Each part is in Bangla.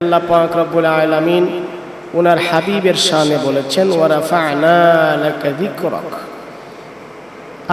আল্লাহ পাক রব্বুল আলামিন ওনার হাবিবের শানে বলেছেন যিকরাক।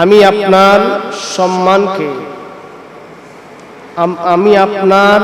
আমি আপনার সম্মানকে, আমি আপনার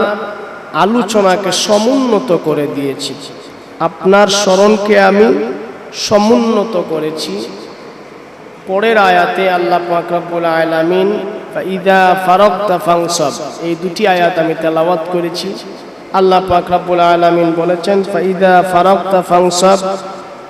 আলোচনাকে সমুন্নত করে দিয়েছি। আপনার স্মরণকে আমি সমুন্নত করেছি। পরের আয়াতে আল্লাহ পাক রব্বুল আলামিন ইদা ফারাগতা ফাংসাব এই দুটি আয়াত আমি তেলাওয়াত করেছি। আল্লাহ পাক রব্বুল আলামিন বলেছেন, ফাইদা ফারাগতা ফাংসাব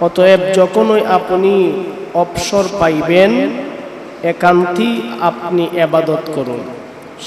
অতএব যখনই আপনি অবসর পাইবেন, একান্তি আপনি এবাদত করুন।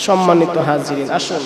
সম্মানিত হাজিরিন, আসুন।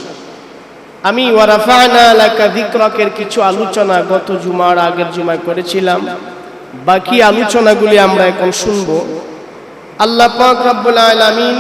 আমি ওয়ারাফা'না লাকা যিকরাকের কিছু আলোচনা গত জুমার আগের জুমায় করেছিলাম। বাকি আলোচনাগুলি আমরা এখন শুনব। আল্লাহ পাক রব্বুল আলামিন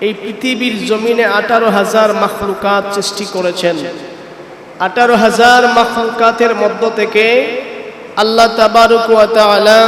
এই পৃথিবীর জমিনে আঠারো হাজার মাখলুকাত সৃষ্টি করেছেন। আঠারো হাজার মাখলুকাতের মধ্য থেকে আল্লাহ তাবারুক ওয়া তাআলা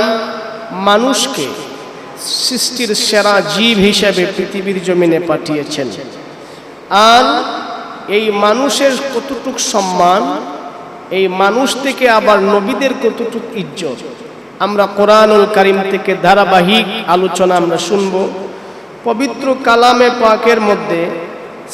মানুষকে সৃষ্টির সেরা জীব হিসেবে পৃথিবীর জমিনে পাঠিয়েছেন। আর এই মানুষের কতটুক সম্মান, এই মানুষ থেকে আবার নবীদের কতটুক ইজ্জত, আমরা কোরআনুল কারিম থেকে ধারাবাহিক আলোচনা আমরা শুনব। পবিত্র কালামে পাকের মধ্যে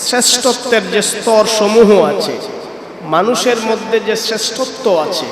শ্রেষ্ঠত্বের যে স্তর সমূহ আছে, মানুষের মধ্যে যে শ্রেষ্ঠত্ব আছে,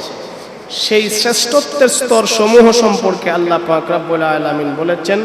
সেই শ্রেষ্ঠত্বের স্তর সমূহ সম্পর্কে আল্লাহ পাক রাব্বুল আলামিন বলেছেন।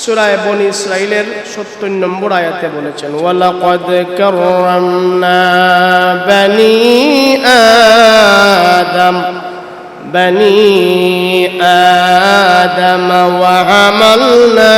সূরায়ে বনি ইসরাইলের 70 নম্বর আয়াতে বলেছেন ওয়ালা ওয়ালাকাদ কাররামনা বানি আদম। بني آدم وعملناهم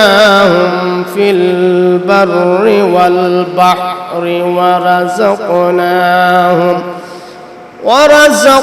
في البر والبحر ورزقناهم ورزقناهم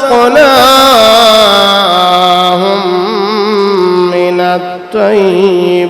من الطيبات.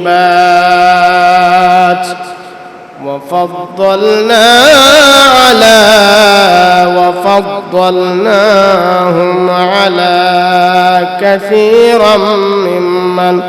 وفضلنا على وفضلناهم على كثيرا ممن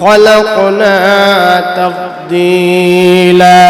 خلقنا تفضيلا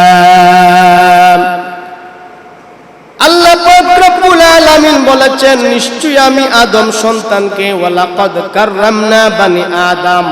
আল্লাহ পাক রব্বুল আলামিন বলেছেন নিশ্চয়ই আমি আদম সন্তানকে ওয়ালাকাদ কাররামনা বানি আদম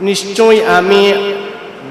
নিশ্চয়ই আমি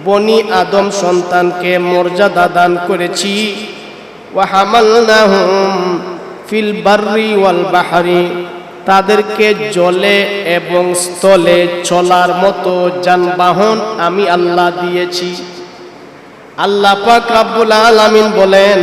বনি আদম সন্তানকে মর্যাদা দান করেছি। ফিল ওয়াল বাহরি। তাদেরকে জলে এবং স্থলে চলার মতো যানবাহন আমি আল্লাহ দিয়েছি। আল্লাহ পাক রাব্বুল আলামিন বলেন,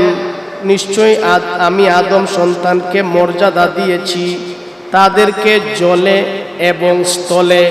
নিশ্চয়ই আমি আদম সন্তানকে মর্যাদা দিয়েছি। তাদেরকে জলে এবং স্থলে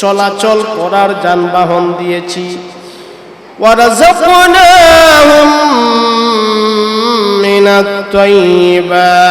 চলাচল করার যানবাহন দিয়েছি। وَرَزَقْنَاهُمْ مِنَ الطَّيِّبَاتِ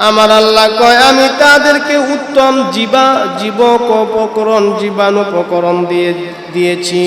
আমার আল্লাহ কয় আমি তাদেরকে উত্তম জীবা জীবক উপকরণ জীবাণু উপকরণ দিয়ে দিয়েছি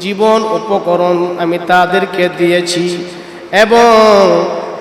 জীবন উপকরণ আমি তাদেরকে দিয়েছি এবং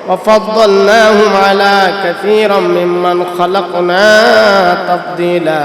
وفضلناهم على كثير ممن خلقنا تفضيلا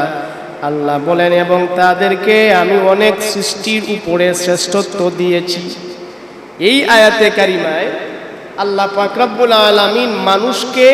আল্লাহ বলেন, এবং তাদেরকে আমি অনেক সৃষ্টির উপরে শ্রেষ্ঠত্ব দিয়েছি। এই আয়াতে কারিমায় আল্লাহ পাক রব্বুল আলামিন মানুষকে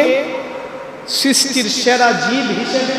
সৃষ্টির সেরা জীব হিসেবে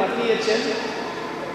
পাঠিয়েছেন।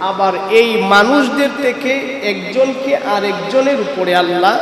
আবার এই মানুষদের থেকে একজনকে আরেকজনের উপরে আল্লাহ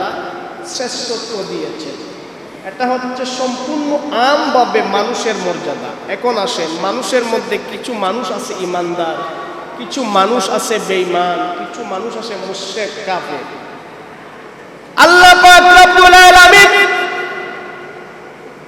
শ্রেষ্ঠত্ব দিয়েছেন। এটা হচ্ছে সম্পূর্ণ আমভাবে মানুষের মর্যাদা এখন আসেন মানুষের মধ্যে কিছু মানুষ আছে ইমানদার কিছু মানুষ আছে বেঈমান কিছু মানুষ আছে মুশরিক কাফের আল্লাহ পাক রব্বুল আলামিন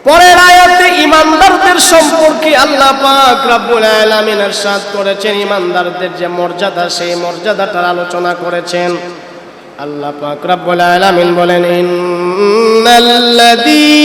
পরের আয়াতে ইমানদারদের সম্পর্কে আল্লাহ পাক রব্বুল আলামিন ارشاد করেছেন ইমানদারদের যে মর্যাদা সেই মর্যাদাটার আলোচনা করেছেন আল্লাহ পাক রব্বুল আলামিন বলেন ইন্নাল্লাযীনা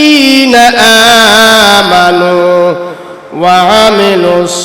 আমানু ওয়া আমিলুস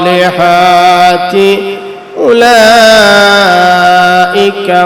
সালিহাতি উলাইকা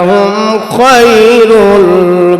হুম খায়রুল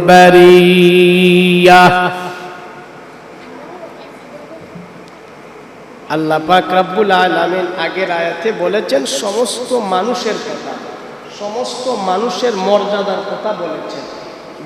বারিয়াহ আল্লাহ পাক রব্বুল আলামিন আগের আয়াতে বলেছেন, সমস্ত মানুষের কথা, সমস্ত মানুষের মর্যাদার কথা বলেছেন।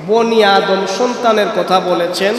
বনি আদম সন্তানের কথা বলেছেন,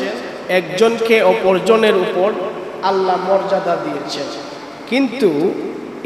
একজনকে অপরজনের উপর আল্লাহ মর্যাদা দিয়েছেন। কিন্তু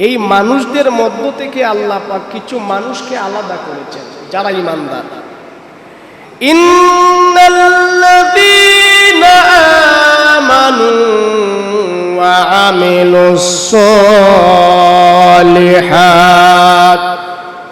এই মানুষদের মধ্য থেকে আল্লাহ পাক কিছু মানুষকে আলাদা করেছেন, যারা ইমানদার।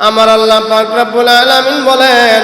আমার আল্লাহ পাক রব্বুল আলামিন বলেন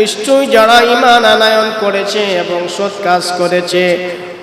নিশ্চয়ই যারা ঈমান আনায়ন করেছে এবং সৎ কাজ করেছে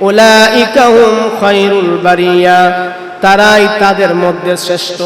ওলা হুম খায়রুল বারিয়া, তারাই তাদের মধ্যে শ্রেষ্ঠ।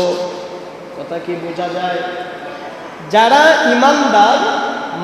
কথা কি বোঝা যায়? যারা ইমানদার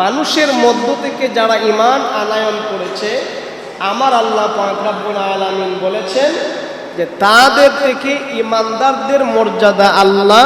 মানুষের মধ্য থেকে যারা ইমান আনায়ন করেছে, আমার আল্লাহ পাক রব্বুল আলামিন বলেছেন যে তাদের থেকে ইমানদারদের মর্যাদা আল্লাহ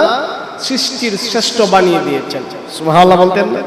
সৃষ্টির শ্রেষ্ঠ বানিয়ে দিয়েছেন। সুবহানাল্লাহ বলতেন না?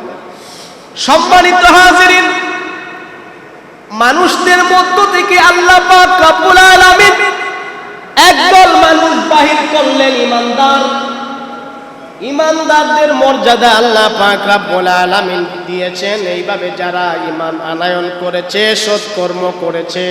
সম্মানিত হাজিরিন, মানুষদের মধ্য থেকে আল্লাহ পাক রব্বুল একদল মানুষ বাহির করলেন ইমানদার। ইমানদারদের মর্যাদা আল্লাহ পাক রব্বুল আলামিন দিয়েছেন। এইভাবে যারা ইমান আনায়ন করেছে, সৎকর্ম করেছে,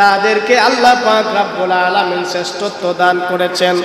তাদেরকে আল্লাহ পাক রব্বুল আলামিন শ্রেষ্ঠত্ব দান করেছেন।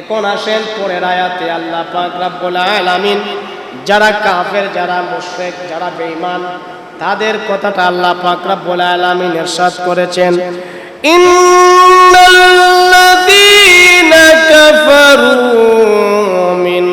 এখন আসেন পরের আয়াতে আল্লাহ পাক রব্বুল আলামিন যারা কাফের, যারা মুশরিক, যারা বেঈমান, তাদের কথাটা আল্লাহ পাক রব্বুল আলামিন ইরশাদ করেছেন। ইন্নাল্লাযীনা মিন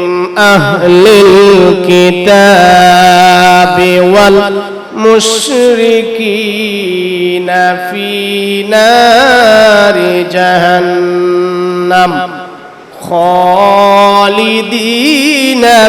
মুশরিকিনা ফি নারি জাহান্নাম। خالدين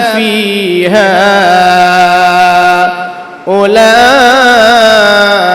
فيها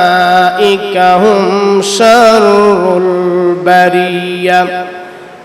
أولئك هم شر البرية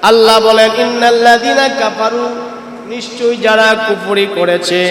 আল্লাহ বলেন ইন্নাল্লাযীনা কাফারু নিশ্চয়ই যারা কুফরি করেছে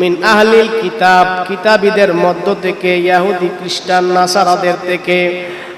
মিন আহলিল কিতাব কিতাবীদের মধ্য থেকে ইহুদি খ্রিস্টান নাসারাদের থেকে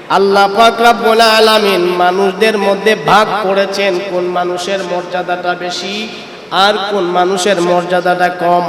আল্লাহ পাক রব্বুল আলামিন মানুষদের মধ্যে ভাগ করেছেন কোন মানুষের মর্যাদাটা বেশি আর কোন মানুষের মর্যাদাটা কম।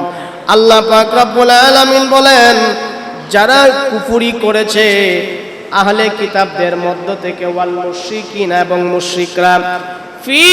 আল্লাহ পাক রব্বুল আলামিন বলেন, যারা কুফরি করেছে, আহলে কিতাবদের মধ্য থেকে ওয়াল মুশরিকিন এবং মুশরিকরা, ফি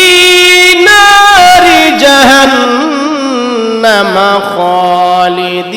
নারি জাহান্নাম খালিদিনা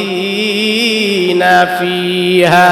ফিহা।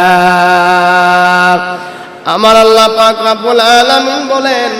আমার আল্লাহ পাক রব্বুল আলামিন বলেন,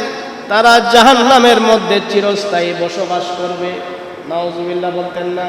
তারা জাহান্নামের মধ্যে চিরস্থায়ী বসবাস করবে। নাউজুবিল্লাহ বলতেন না।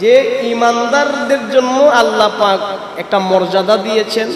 যে ইমানদারদের জন্য আল্লাহ পাক একটা মর্যাদা দিয়েছেন,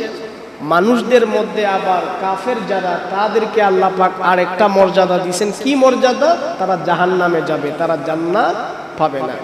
মানুষদের মধ্যে আবার কাফের যারা, তাদেরকে আল্লাহ পাক আর একটা মর্যাদা দিয়েছেন। কি মর্যাদা? তারা জাহান্নামে যাবে, তারা জান্নাত পাবে না।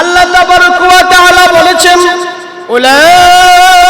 আল্লাহ বলেছেন, উলাইকা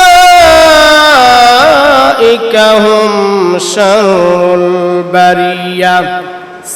হুম শারুল বারিয়া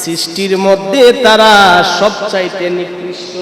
সৃষ্টির মধ্যে তারা সবচাইতে নিকৃষ্ট।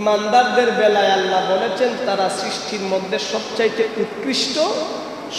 ইমানদারদের বেলায় আল্লাহ বলেছেন, তারা সৃষ্টির মধ্যে সবচাইতে উৎকৃষ্ট,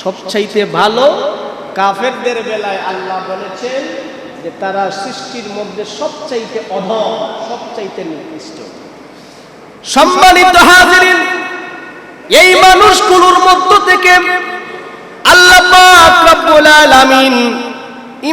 সবচাইতে ভালো। কাফেরদের বেলায় আল্লাহ বলেছেন যে তারা সৃষ্টির মধ্যে সবচাইতে অধম, সবচাইতে নিকৃষ্ট। সম্মানিত হাজিরিন এই মানুষগুলোর মধ্য থেকে আলামিন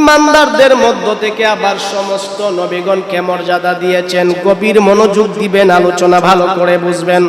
ইমানদারদের মধ্য থেকে আবার সমস্ত নবীগণকে মর্যাদা দিয়েছেন। গভীর মনোযোগ দিবেন, আলোচনা ভালো করে বুঝবেন।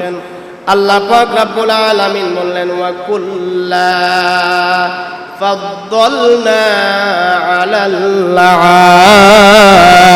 আল্লাহ পাক রব্বুল আলামিন বললেন, ওয়া কুল্লা ফাদ্দালনা আলাল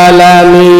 আলামিন।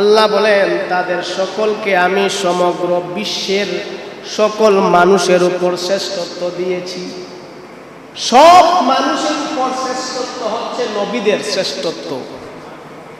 আল্লাহ বলেন, তাদের সকলকে আমি সমগ্র বিশ্বের সকল মানুষের উপর শ্রেষ্ঠত্ব দিয়েছি। সব মানুষের উপর শ্রেষ্ঠত্ব হচ্ছে নবীদের শ্রেষ্ঠত্ব।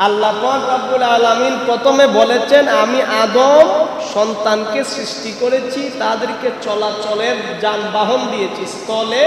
আল্লাহ রাব্বুল আলামিন প্রথমে বলেছেন, আমি আদম সন্তানকে সৃষ্টি করেছি, তাদেরকে চলাচলের যানবাহন দিয়েছি, স্থলে,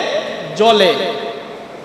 জলে।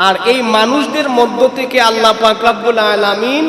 আর এই মানুষদের মধ্য থেকে আল্লাহ পাক রাব্বুল আলামিন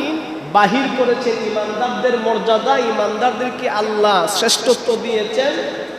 বাহির করেছেন ইমানদারদের মর্যাদা, ইমানদারদেরকে আল্লাহ শ্রেষ্ঠত্ব দিয়েছেন,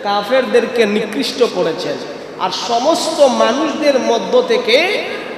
কাফেরদেরকে নিকৃষ্ট করেছেন। আর সমস্ত মানুষদের মধ্য থেকে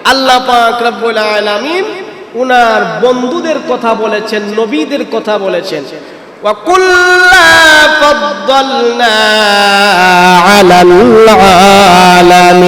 আল্লাহ পাক আলামিন উনার বন্ধুদের কথা বলেছেন, নবীদের কথা বলেছেন। وكلا فضلنا على العالمين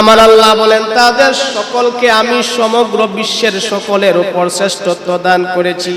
আমার আল্লাহ বলেন তাদের সকলকে আমি সমগ্র বিশ্বের সকলের উপর শ্রেষ্ঠত্ব দান করেছি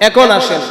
এখন আসেন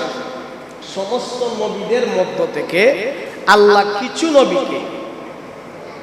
সমস্ত নবীদের মধ্য থেকে আল্লাহ কিছু নবীকে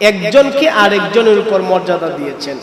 একজনকে আরেকজনের উপর মর্যাদা দিয়েছেন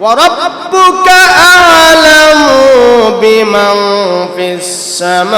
وربك أعلم بمن في السماوات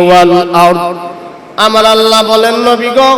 والأرض আমার আল্লাহ বলেন নবী গো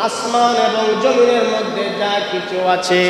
আসমান এবং জমিনের মধ্যে যা কিছু আছে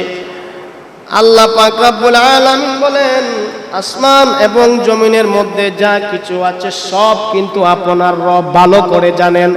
আল্লাহ পাক রব্বুল আলামিন বলেন আসমান এবং জমিনের মধ্যে যা কিছু আছে সব কিন্তু আপনার রব ভালো করে জানেন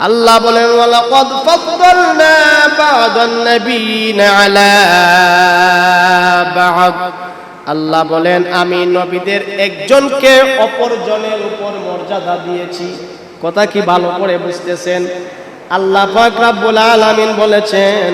আল্লাহ বলেন, ওয়ালাকাদ ফাদ্দালনা বা'দান নাবিয়িনা আলা বা'দ। আল্লাহ বলেন, আমি নবীদের একজনকে অপরজনের উপর মর্যাদা দিয়েছি। কথা কি ভালো করে বুঝতেছেন? আল্লাহ পাক রব্বুল আলামিন বলেছেন,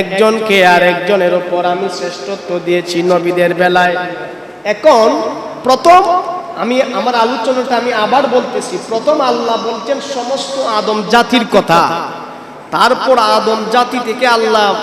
একজনকে আর একজনের উপর আমি শ্রেষ্ঠত্ব দিয়েছি নবীদের বেলায়। এখন প্রথম আমি আমার আলোচনাটা আমি আবার বলতেছি। প্রথম আল্লাহ বলছেন, সমস্ত আদম জাতির কথা। তারপর আদম জাতি থেকে আল্লাহ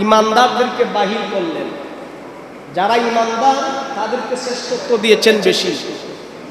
ইমানদারদেরকে বাহির করলেন। যারা ইমানদার, তাদেরকে শ্রেষ্ঠত্ব দিয়েছেন বেশি।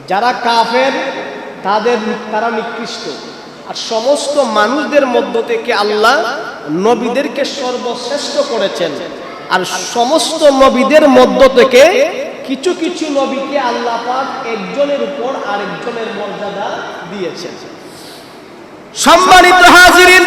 যারা কাফের, তাদের তারা নিকৃষ্ট। আর সমস্ত মানুষদের মধ্য থেকে আল্লাহ নবীদেরকে সর্বশ্রেষ্ঠ করেছেন। আর সমস্ত নবীদের মধ্য থেকে কিছু কিছু নবীকে আল্লাহ পাক একজনের উপর আরেকজনের মর্যাদা দিয়েছেন। সম্মানিত হাজিরিন,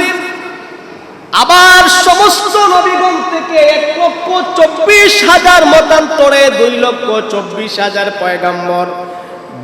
আবার সমস্ত নবীগণ থেকে এক লক্ষ চব্বিশ হাজার মতান্তরে দুই লক্ষ চব্বিশ হাজার পয়গাম্বর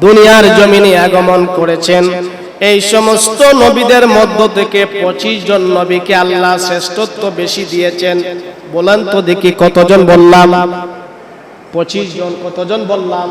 দুনিয়ার জমিনে আগমন করেছেন। এই সমস্ত নবীদের মধ্য থেকে পঁচিশ জন নবীকে আল্লাহ শ্রেষ্ঠত্ব বেশি দিয়েছেন। বলেন তো দেখি কতজন বললাম। পঁচিশ জন, কতজন বললাম?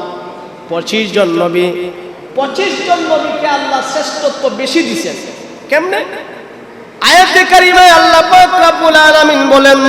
পঁচিশ জন নবী। পঁচিশ জন নবীকে আল্লাহ শ্রেষ্ঠত্ব বেশি দিয়েছেন কেমনে? আল্লাহ বলেন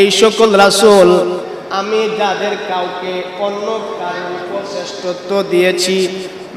এই সকল রাসূল, আমি যাদের কাউকে অন্য উপর শ্রেষ্ঠত্ব দিয়েছি,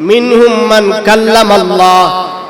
মিনহুম মান কাল্লাম আল্লাহ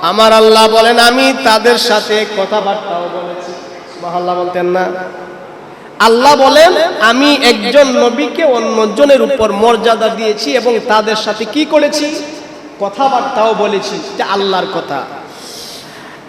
আমার আল্লাহ বলেন, আমি তাদের সাথে কথাবার্তাও বলেছি। সুবহানাল্লাহ বলতেন না। আল্লাহ বলেন, আমি একজন নবীকে অন্যজনের উপর মর্যাদা দিয়েছি এবং তাদের সাথে কি করেছি? কথাবার্তাও বলেছি, এটা আল্লাহর কথা।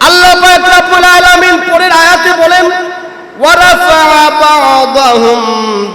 আল্লাহ রব্বুল আলামিন পরের আয়াতে বলেন, ওয়ারাফা বা'দাহুম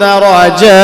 দারাজাত।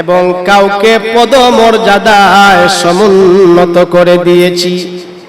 এবং কাউকে পদমর্যাদায় সমুন্নত করে দিয়েছি।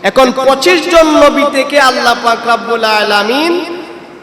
এখন পঁচিশ জন নবী থেকে আল্লাহ পাক রব্বুল আলামিন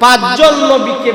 পাঁচজন নবীকে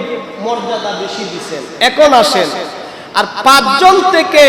মর্যাদা বেশি দিছেন। এখন আসেন। আর পাঁচজন থেকে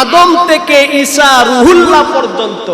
আদম থেকে ঈসা রুহুল্লাহ পর্যন্ত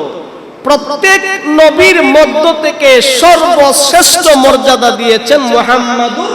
প্রত্যেক নবীর মধ্য থেকে সর্বশ্রেষ্ঠ মর্যাদা দিয়েছেন মুহাম্মাদুর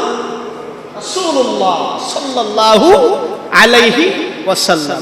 রাসূলুল্লাহ সাল্লাল্লাহু আলাইহি ওয়াসাল্লাম।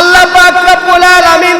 আল্লাহ পাক রব্বুল আলামিন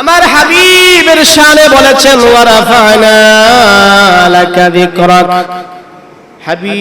আমার হাবিবের শানে বলেছেন ওয়ারাফানা লাকা যিকরাক। হাবিব,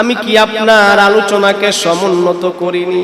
আমি কি আপনার আলোচনাকে সমুন্নত করিনি?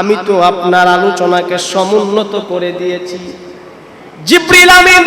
আমি তো আপনার আলোচনাকে সমুন্নত করে দিয়েছি। জিব্রিল আমিন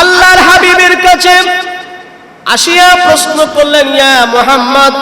আল্লাহর হাবিবের কাছে আসিয়া প্রশ্ন করলেন, ইয়া মুহাম্মদ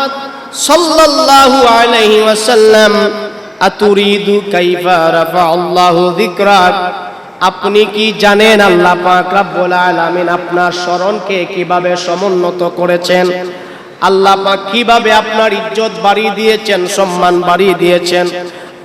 সাল্লাল্লাহু আলাইহি ওয়াসাল্লাম, আতুরিদু কাইফা রাফা আল্লাহু যিকরাক? আপনি কি জানেন আল্লাহ পাক রব্বুল আলামিন আপনার স্মরণকে কীভাবে সমুন্নত করেছেন? আল্লাহ পাক কীভাবে আপনার ইজ্জত বাড়িয়ে দিয়েছেন, সম্মান বাড়িয়ে দিয়েছেন?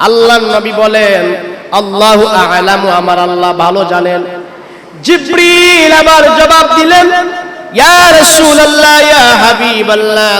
আল্লাহর নবী বলেন, আল্লাহু আ'লামু আমার আল্লাহ ভালো জানেন। জিব্রিল আবার জবাব দিলেন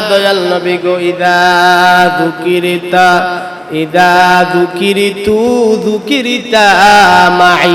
দয়াল নবী গো, ইদা ইদা যুকিরিতা মাই।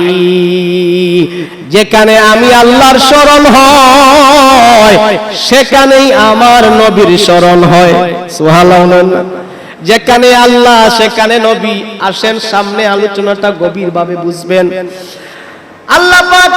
যেখানে আমি আল্লাহর শরণ হয়, সেখানেই আমার নবীর শরণ হয়। সুবহানাল্লাহ যেখানে আল্লাহ, সেখানে নবী। আসেন সামনে, আলোচনাটা গভীরভাবে বুঝবেন। আল্লাহ পাক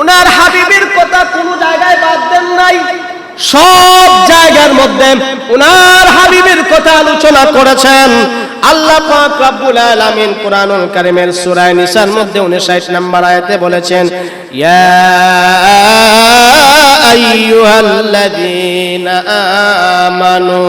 ওনার হাবিবের কথা কোন জায়গায় বাদ দেন নাই। সব জায়গার মধ্যে ওনার হাবিবের কথা আলোচনা করেছেন। আল্লাহ পাক রব্বুল আলামিন কোরআনুল কারীমের সূরা নিসার মধ্যে 59 নম্বর আয়াতে বলেছেন, ইয়া আইয়ুহাল্লাযীনা আমানু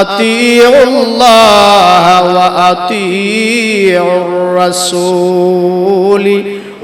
আতিউল্লাহ ওয়া আতিউর রাসূলি।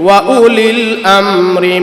ওয়া উলিল আমরি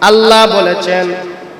আল্লাহ বলেছেন,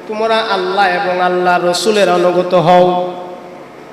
তোমরা আল্লাহ এবং আল্লাহ রসুলের অনুগত হও।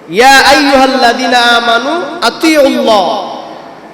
ইয়া আইয়ুহাল্লাযীনা আমানু আতিউল্লাহ।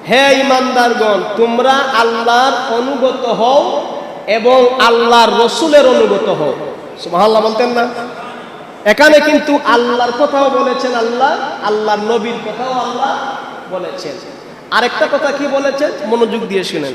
হে ইমানদারগণ তোমরা আল্লাহর অনুগত হও এবং আল্লাহর রসুলের অনুগত হও। সুবহানাল্লাহ বলতেন না? এখানে কিন্তু আল্লাহর কথাও বলেছেন আল্লাহ, আল্লাহর নবীর কথাও আল্লাহ বলেছেন। আরেকটা কথা কি বলেছেন? মনোযোগ দিয়ে শুনেন।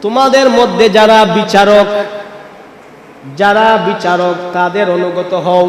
তোমাদের মধ্যে যারা বিচারক যারা বিচারক, তাদের অনুগত হও।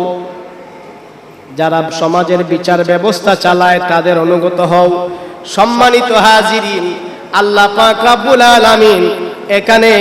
যারা সমাজের বিচার ব্যবস্থা চালায়, তাদের অনুগত হও। সম্মানিত হাজিরিন, আল্লাহ পাক আলামিন এখানে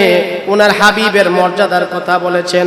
ওনার হাবিবের মর্যাদার কথা বলেছেন।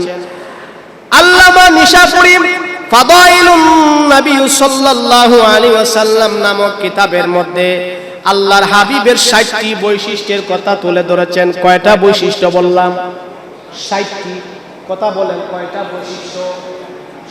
আল্লামা নিশাপুরি নামক কিতাবের মধ্যে আল্লাহর হাবিবের 60টি বৈশিষ্ট্যের কথা তুলে ধরেছেন। কয়টা বৈশিষ্ট্য বললাম? 60টি কথা বলেন, কয়টা বৈশিষ্ট্য?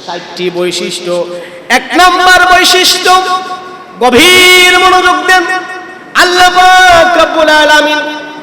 60টি বৈশিষ্ট্য। এক নম্বর বৈশিষ্ট্য, গভীর মনোযোগ দেন। আল্লাহ পাক রব্বুল আলামিন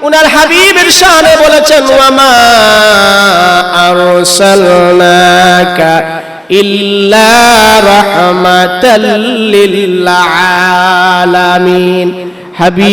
উনার হাবিবের শানে বলেছেন ওয়ামা আরসালনাকা রাহমাতাল লিল আলামিন হাবিব,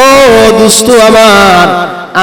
ও দুস্ত আমার,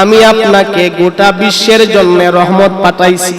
আমি আপনাকে গোটা বিশ্বের জন্য রহমত পাঠাইছি।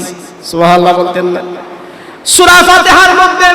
সুবহানাল্লাহ বলতেন না। সূরা ফাতিহার মধ্যে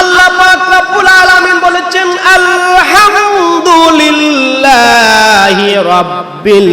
আল্লাহ পাক রব্বুল আলামিন বলেছেন, আলহামদুলিল্লাহি রাব্বিল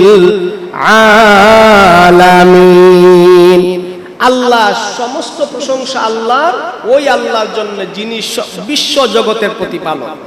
আলামিন। আল্লাহ সমস্ত প্রশংসা আল্লাহর, ওই আল্লাহর জন্য যিনি বিশ্ব জগতের প্রতিপালক।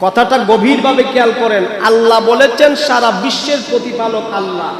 কথাটা গভীরভাবে খেয়াল করেন, আল্লাহ বলেছেন সারা বিশ্বের প্রতিপালক আল্লাহ।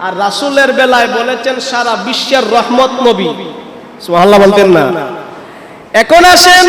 আর রাসূলের বেলায় বলেছেন সারা বিশ্বের রহমত নবী। সুবহানাল্লাহ বলতেন না। এখন আসেন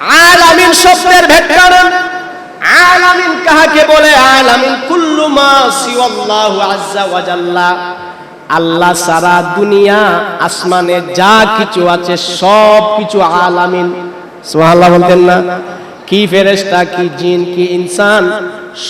আলামিন শব্দের ব্যাখ্যা নেন। আলামিন কাহাকে বলে? আলামিন কুল্লু মা সিওয়াল্লাহু আজ্জা ওয়া জাল্লা। আল্লাহ সারা দুনিয়া, আসমানে যা কিছু আছে, সব কিছু আলামিন। সুবহানাল্লাহ বলতেন না? কি ফেরেশতা, কি জিন, কি ইনসান,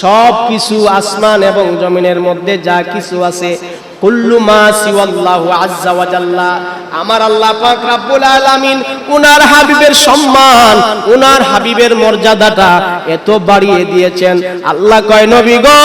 সব কিছু আসমান এবং জমিনের মধ্যে যা কিছু আছে। কুল্লু মা সিওয়াল্লাহু আজ্জা ওয়া জাল্লা। আমার আল্লাহ পাক রাব্বুল আলামিন উনার হাবিবের সম্মান, উনার হাবিবের মর্যাদাটা এত বাড়িয়ে দিয়েছেন। আল্লাহ কয়, নবী গো,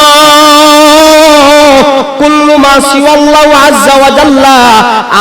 কুল্লু মা সিওয়াল্লাহু আজ্জা ওয়া জাল্লা,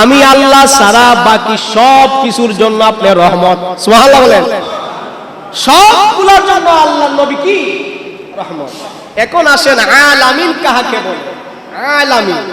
আমি আল্লাহ সারা বাকি সব কিছুর জন্য আপনি রহমত। সুবহানাল্লাহ বলেন। সবগুলোর জন্য আল্লাহ নবী কি? রহমত। এখন আসেন, আলামিন কাহাকে বলে? আলামিন।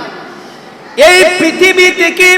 এই পৃথিবী থেকে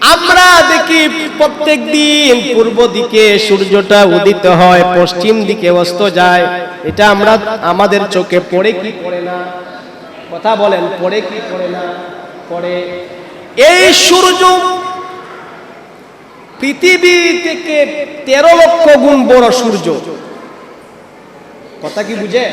আমরা দেখি প্রত্যেক দিন পূর্ব দিকে সূর্যটা উদিত হয়, পশ্চিম দিকে অস্ত যায়। এটা আমরা আমাদের চোখে পড়ে কি পড়ে না? কথা বলেন, পড়ে কি পড়ে না? পড়ে। এই সূর্য পৃথিবী থেকে তেরো লক্ষ গুণ বড় সূর্য। কথা কি বুঝে?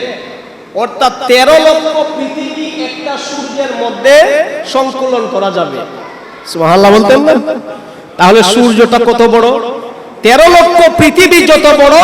অর্থাৎ তেরো লক্ষ পৃথিবী একটা সূর্যের মধ্যে সংকলন করা যাবে। সুবহানাল্লাহ বলতেন না? তাহলে সূর্যটা কত বড়? তেরো লক্ষ পৃথিবী যত বড়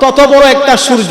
তত বড় একটা সূর্য।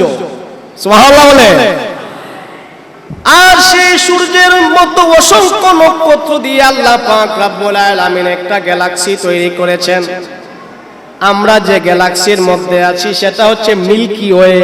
সুবহানাল্লাহ বলে। আর সেই সূর্যের মধ্যে অসংখ্য নক্ষত্র দিয়ে আল্লাহ পাক রাব্বুল আলামিন একটা গ্যালাক্সি তৈরি করেছেন। আমরা যে গ্যালাক্সির মধ্যে আছি সেটা হচ্ছে মিল্কি ওয়ে।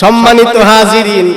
সম্মানিত হাজিরিন,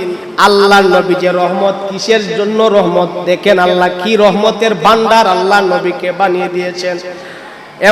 আল্লাহ নবী যে রহমত, কিসের জন্য রহমত? দেখেন আল্লাহ কি রহমতের ভান্ডার আল্লাহ নবীকে বানিয়ে দিয়েছেন।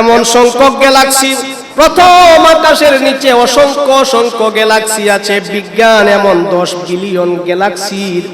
এমন সংখ্যক গ্যালাক্সি, প্রথম আকাশের নিচে অসংখ্য অসংখ্য গ্যালাক্সি আছে। বিজ্ঞান এমন দশ বিলিয়ন গ্যালাক্সির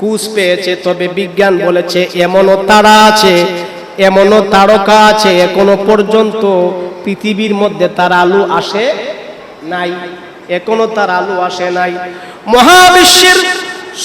কুচ পেয়েছে, তবে বিজ্ঞান বলেছে এমনও তারা আছে, এমনও তারকা আছে। এখনও পর্যন্ত পৃথিবীর মধ্যে তার আলু আসে নাই। এখনও তার আলু আসে নাই। মহাবিশ্বের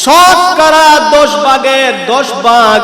শতকরা দশ ভাগের দশ ভাগ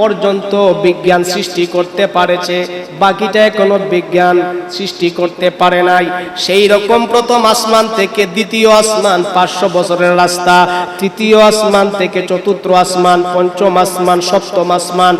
পর্যন্ত বিজ্ঞান সৃষ্টি করতে পারেছে, বাকিটা এখনও বিজ্ঞান সৃষ্টি করতে পারে নাই। সেই রকম প্রথম আসমান থেকে দ্বিতীয় আসমান, পাঁচশো বছরের রাস্তা, তৃতীয় আসমান থেকে চতুর্থ আসমান, পঞ্চম আসমান, সপ্তম আসমান,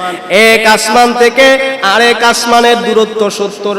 এক আসমান থেকে আরেক আসমানের দূরত্ব সত্তর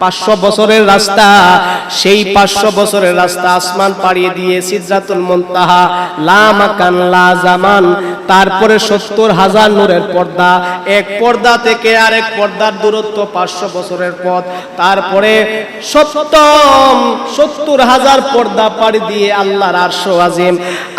পাঁচশো বছরের রাস্তা, সেই পাঁচশো বছরের রাস্তা আসমান পাড়িয়ে দিয়ে সিদ্ধাতুল মন্তাহা লামাকান লা জামান তারপরে সত্তর হাজার নূরের পর্দা, এক পর্দা থেকে আরেক পর্দার দূরত্ব পাঁচশো বছরের পথ। তারপরে সপ্তম সত্তর হাজার পর্দা পাড়ি দিয়ে আল্লাহর আরশো আজিম।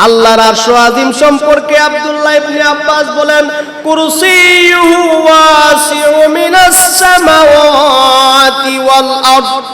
আল্লাহর আরশো আজিম সম্পর্কে আব্দুল্লাহ ইবনে আব্বাস বলেন, কুরসিয়ুহু ওয়াসিউ মিনাস সামাওয়াতি ওয়াল আরদ।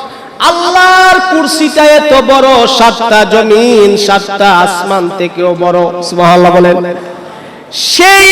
আল্লাহর কুরসিটা এত বড়, সাতটা জমিন, সাতটা আসমান থেকেও বড়, সুবহানাল্লাহ বলেন। সেই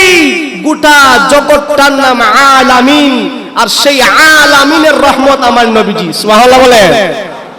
গোটা জগৎটার নাম আলামিন, আর সেই আলামিনের রহমত আমার নবীজি, সুবহানাল্লাহ বলেন।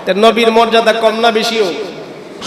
তে নবীর মর্যাদা কম না বেশিও?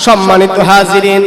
সম্মানিত হাজিরিন,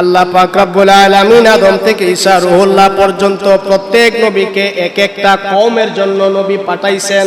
আল্লাহ পাক রব্বুল আলামিন আদম থেকে ঈসা রুহুল্লাহ পর্যন্ত প্রত্যেক নবীকে এক একটা কওমের জন্য নবী পাঠাইছেন।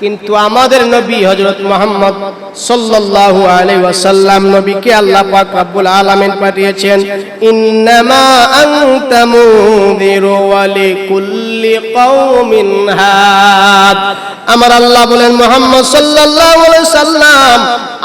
কিন্তু আমাদের নবী হজরত মোহাম্মদ সাল্লাল্লাহু আলাইহি ওয়াসাল্লাম নবীকে আল্লাহ পাক রব্বুল আলামিন পাঠিয়েছেন, ইন্নামা আনতা মুনযিরু ওয়া লিকুল্লি কওমিন হাদ। আমার আল্লাহ বলেন, মোহাম্মদ সাল্লাল্লাহু আলাইহি সাল্লাম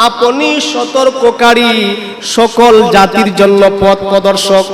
আপনি সতর্ককারী সকল জাতির জন্য পথ প্রদর্শক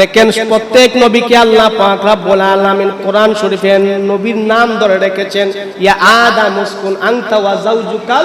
দেখেন প্রত্যেক নবীকে আল্লাহ পাক রব্বুল আলামিন কোরআন শরীফে নবীর নাম ধরে রেখেছেন, ইয়া আদাম উসকুন আনতা ওয়া যাওজুকাল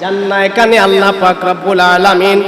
জান্নাহ। এখানে আল্লাহ পাক রব্বুল আলামিন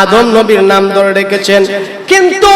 আদম নবীর নাম ধরে রেখেছেন। কিন্তু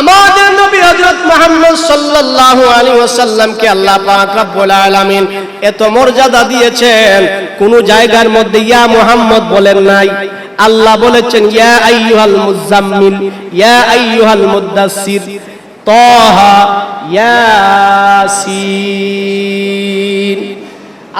আমাদের নবী হযরত মুহাম্মদ সাল্লাল্লাহু আলাইহি ওয়াসাল্লামকে আল্লাহ পাক রব্বুল আলামিন এত মর্যাদা দিয়েছেন, কোন জায়গার মধ্যে ইয়া মুহাম্মদ বলেন নাই। আল্লাহ বলেছেন, ইয়া আইয়ুহাল মুজাম্মিল ইয়া আইয়ুহাল মুদাসসির, তাহা ইয়াসিন।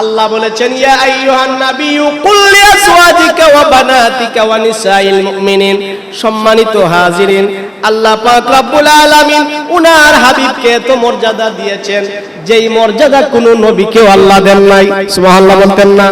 আল্লাহ বলেছেন, ইয়া আইয়ুহান নাবিয়্যু, কুল লিআজওয়াজিকা ওয়া বানাতিকা ওয়া নিসাইল মুমিনিন। সম্মানিত হাজিরিন, আল্লাহ পাক রব্বুল আলামিন উনার হাবিবকে এত মর্যাদা দিয়েছেন, যেই মর্যাদা কোনো নবীকেও আল্লাহ দেন নাই। সুবহানাল্লাহ বলতেন না।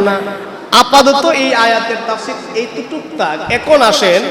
আপাতত এই আয়াতের তাফসীর এইটুক থাক এখন আসেন।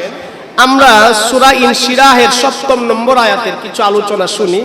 আমরা সূরা ইনশিরাহের সপ্তম নম্বর আয়াতের কিছু আলোচনা শুনি।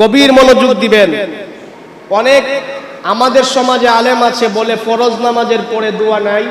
গভীর মনোযোগ দিবেন। অনেক আমাদের সমাজে আলেম আছে বলে ফরজ নামাজের পরে দোয়া নাই,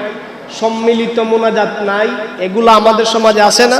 সম্মিলিত মোনাজাত নাই, এগুলো আমাদের সমাজে আসে না?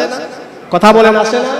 কথা বলেন, আসে না?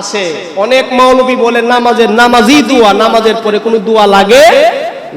আছে অনেক মৌলবী বলে নামাজের নামাজই দোয়া, নামাজের পরে কোনো দোয়া লাগে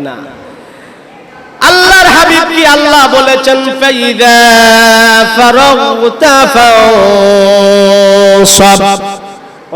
না। আল্লাহর হাবিব কি আল্লাহ বলেছেন, ফাইদা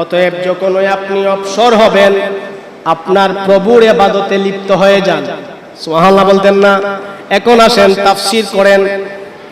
অতএব যখন ওই আপনি অবসর হবেন, আপনার প্রভুর এবাদতে লিপ্ত হয়ে যান। সুবহানাল্লাহ বলতেন না। এখন আসেন, তাফসীর করেন।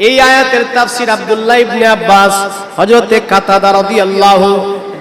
এই আয়াতের তাফসীর আব্দুল্লাহ ইবনে আব্বাস, হযরতে কাতাদা রাদিয়াল্লাহু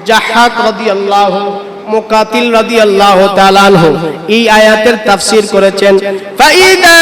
জাহাক রাদিয়াল্লাহু মুকাতিল রাদিয়াল্লাহু তাআলা আনহু এই আয়াতের তাফসীর করেছেন, ফাইদা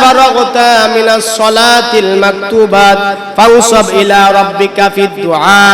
ফারাগতা মিনাস সালাতিল মাকতুবাত ইলা রাব্বিকা ফিদ দুআ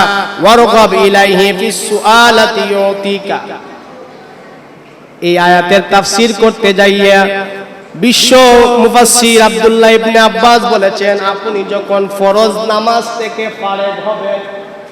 ইলাইহি ফিস সুআলাতি ইউতিকা। এই আয়াতের তাফসীর করতে যাইয়া বিশ্ব মুফাসসির আব্দুল্লাহ ইবনে আব্বাস বলেছেন, আপনি যখন ফরজ নামাজ থেকে ফারেগ হবেন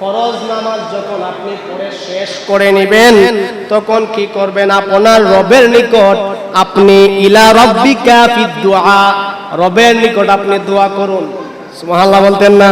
ফরজ নামাজ যখন আপনি পড়ে শেষ করে নেবেন তখন কি করবেন? আপনার রবের নিকট আপনি ইলা রব্বিকা ফি দুআ। রবের নিকট আপনি দোয়া করুন। সুবহানাল্লাহ বলতেন না?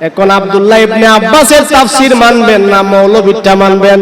এখন আব্দুল্লাহ ইবনে আব্বাসের তাফসীর মানবেন না মৌলভীরটা মানবেন।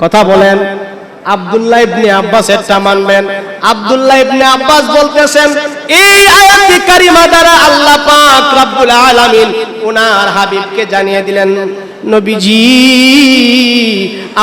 কথা বলেন আব্দুল্লাহ ইবনে আব্বাসেরটা মানবেন। আব্দুল্লাহ ইবনে আব্বাস বলতেছেন এই আয়াতি কারিমা দ্বারা আল্লাহ পাক রব্বুল আলামিন উনার হাবিবকে জানিয়ে দিলেন, নবীজি,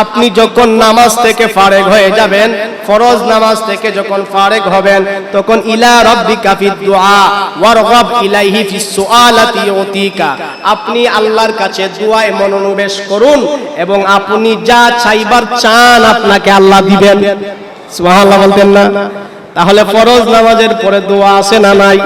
আপনি যখন নামাজ থেকে ফারেক হয়ে যাবেন, ফরজ নামাজ থেকে যখন ফারেক হবেন, তখন ইলা রাব্বিকা ফিদ দুআ ওয়ারগাব ইলাইহি ফিস সুআলাতি ইউতিকা। আপনি আল্লাহর কাছে দোয়ায় মনোনিবেশ করুন এবং আপনি যা চাইবার চান আপনাকে আল্লাহ দিবেন। সুবহানাল্লাহ বলতেন না? তাহলে ফরজ নামাজের পরে দোয়া আছে না নাই?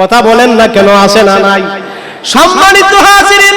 কথা বলেন না কেন আছে না নাই? সম্মানিত হাজিরিন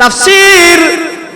তাফসীর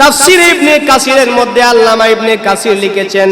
তাফসীর ইবনে কাসিরের মধ্যে আল্লামা ইবনে কাসির লিখেছেন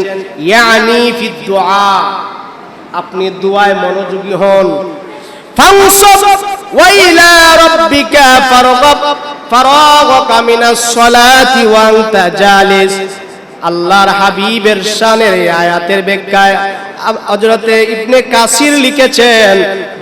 ইয়ানি ফিদ দুআ। আপনি দোয়ায় মনোযোগী হন। ফানসব ওয়া ইলা রাব্বিকা ফারগাব ফারাগাকা মিনাস সালাতি ওয়া আনতা জালিস। আল্লাহর হাবিবের শানের আয়াতের ব্যাখ্যায় হযরতে ইবনে কাসির লিখেছেন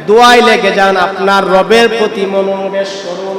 দোয়ায় লেগে যান আপনার রবের প্রতি মনোনিবেশ করুন।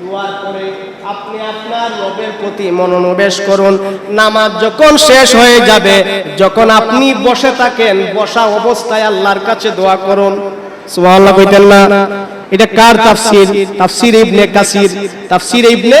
দোয়ার পরে আপনি আপনার রবের প্রতি মনোনিবেশ করুন। নামাজ যখন শেষ হয়ে যাবে যখন আপনি বসে থাকেন বসা অবস্থায় আল্লাহর কাছে দোয়া করুন। সুবহানাল্লাহ কইতেন না এটা কার তাফসীর? তাফসীর? ইবনে কাসির। তাফসীর ইবনে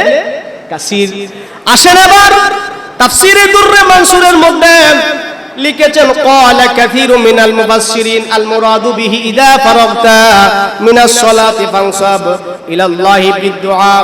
কাসির। আসেন এবার তাফসীরে দুররে মানসুরের মধ্যে। লিখেছেন, ক্বালা কাসীরু মিনাল মুফাসসিরিন, আল মুরাদু বিহি ইযা ফারাগতা মিনাস সালাতি ফানসাব ইলাল্লাহি বিদুআ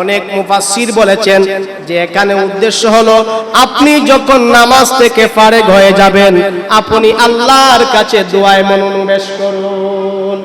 অনেক মুফাসসির বলেছেন যে এখানে উদ্দেশ্য হলো, আপনি যখন নামাজ থেকে ফারেগ হয়ে যাবেন, আপনি আল্লাহর কাছে দোয়ায় মনোনিবেশ করুন।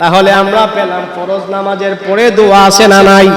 তাহলে আমরা পেলাম, ফরজ নামাজের পরে দোয়া আছে না নাই?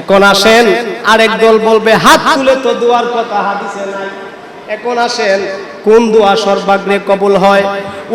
এখন আসেন, আরেক দল বলবে, হাত তুলে তো দোয়ার কথা হাদিসে নাই। এখন আসেন কোন দোয়া সর্বাগ্রে কবুল হয়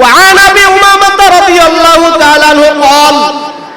ওয়ান আবি উমামা রাদিয়াল্লাহু তাআলা আনহু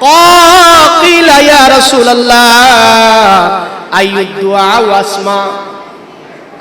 قال قيل يا رسول الله اي الدعاء واسمع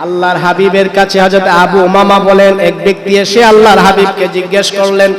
আল্লাহর হাবিবের কাছে হযরত আবু উমামা বলেন এক ব্যক্তি এসে আল্লাহর হাবিবকে জিজ্ঞেস করলেন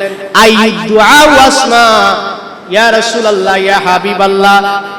আই দুআ ওয়াসমা ইয়া ইয়া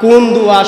কোন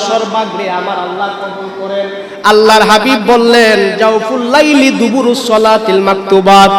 সর্বাগ্রে আমার আল্লাহ কবুল করেন? আল্লাহর হাবিব বললেন জাউফুল লাইলি দুবুরুস সালাতিল মাকতুবাত।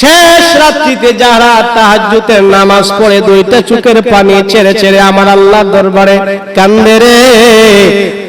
শেষ রাত্রিতে যারা তাহাজ্জুদের নামাজ পড়ে, দুইটা চোখের পানি ছেড়ে ছেড়ে আমার আল্লাহ দরবারে কান্দে রে।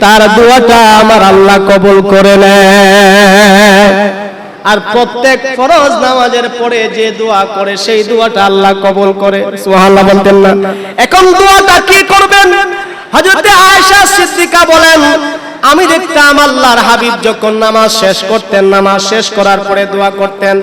তার দোয়াটা আমার আল্লাহ কবুল করে নেয়। আর প্রত্যেক ফরজ নামাজের পরে যে দোয়া করে, সেই দোয়াটা আল্লাহ কবুল করে। সুবহানাল্লাহ বলতেন না। এখন দোয়াটা কি করবেন? হযরতে আয়েশা সিদ্দিকা বলেন, আমি দেখতাম আল্লাহর হাবিব যখন নামাজ শেষ করতেন, নামাজ শেষ করার পরে দোয়া করতেন,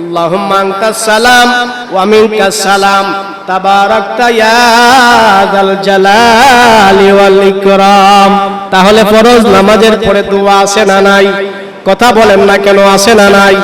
আল্লাহুম্মা আনতাস সালাম ওয়া মিনকাস সালাম, তাবারাকতা ইয়া যাল জালালি ওয়াল ইকরাম। তাহলে ফরজ নামাজের পরে দোয়া আছে না নাই? কথা বলেন না কেন, আছে না নাই?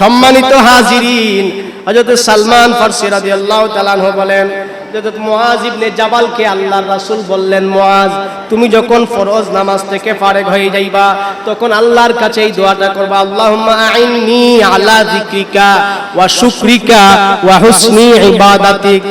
সম্মানিত হাজিরিন, হযরত সালমান ফারসি রাদিয়াল্লাহু তাআলা বলেন, হযরত মুআজ ইবনে জাবালকে আল্লাহর রাসূল বললেন, মুআজ, তুমি যখন ফরজ নামাজ থেকে ফারেগ হয়ে যাইবা, তখন আল্লাহর কাছে এই দোয়াটা করবা, আল্লাহুম্মা আইন্নি আলা যিকরিকা ওয়া শুকরিকা ওয়া হুসনি ইবাদাতিক।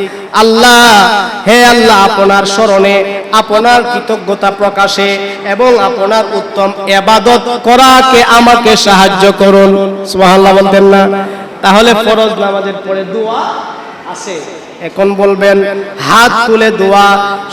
আল্লাহ, হে আল্লাহ, আপনার স্মরণে আপনার কৃতজ্ঞতা প্রকাশে এবং আপনার উত্তম এবাদত করাকে আমাকে সাহায্য করুন সুবহানাল্লাহ বলতেন না তাহলে ফরজ নামাজের পরে দোয়া আছে এখন বলবেন হাত তুলে দোয়া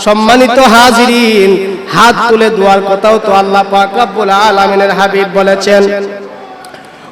সম্মানিত হাজিরিন হাত তুলে দোয়ার কথাও তো আল্লাহ পাক রব্বুল আলামিনের হাবিব বলেছেন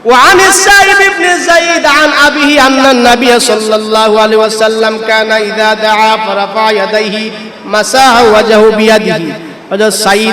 وعن السائب بن زيد عن أبيه أن النبي صلى الله عليه وسلم كان إذا دعا فرفع يديه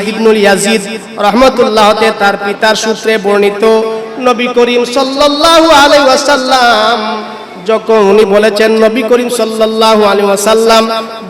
ইবনুল তার পিতার সূত্রে বর্ণিত নবী করিম সাল্লাম যখন উনি বলেছেন, নবী করিম সাল্লাহ আলাইহি ওয়াসাল্লাম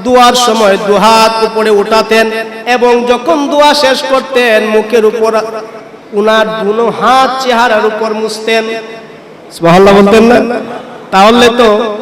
দুয়ার সময় দুহাত উপরে উঠাতেন এবং যখন দুয়া শেষ করতেন, মুখের উপর উনার দুনো হাত চেহারার উপর মুসতেন বলতেন না? তাহলে তো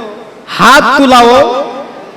হাত তুলাও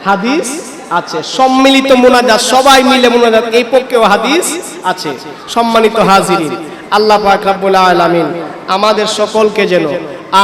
হাদিস আছে। সম্মিলিত মুনাজাত, সবাই মিলে মুনাজাত, এই পক্ষেও হাদিস আছে। সম্মানিত হাজিরিন, আল্লাহ পাক রব্বুল আলামিন আমাদের সকলকে যেন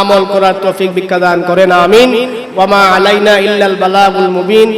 আমল করার তৌফিক বিজ্ঞা দান করেন, আমিন। ওয়া মা আলাইনা ইল্লাল বালাগুল মুবিন।